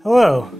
Hello.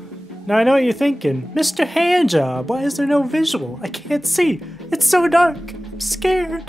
Now I know what you're thinking. Mr. Handjob, why is there no visual? I can't see. It's so dark. I'm scared.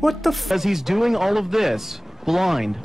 What the f- As he's doing all of this, blind.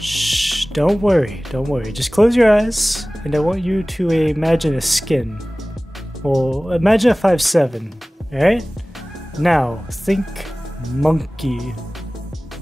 Shh, don't worry, don't worry. Just close your eyes, and I want you to imagine a skin. Well, imagine a 5-7, alright? Now, think monkey.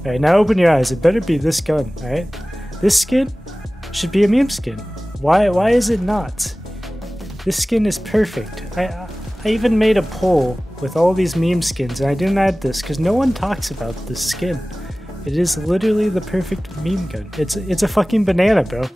Alright, now open your eyes. It better be this gun, alright? This skin should be a meme skin. Why why is it not? This skin is perfect. I I even made a poll with all these meme skins and I didn't add this because no one talks about this skin. It is literally the perfect meme gun. It's it's a fucking banana, bro.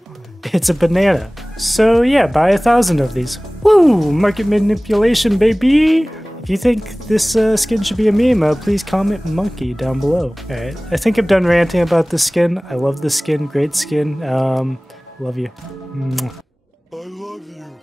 It's a banana. So yeah, buy a thousand of these. Woo! Market manipulation, baby! If you think this uh, skin should be a meme, uh, please comment monkey down below. Alright, I think I'm done ranting about this skin. I love this skin, great skin. Um, love you. I love you.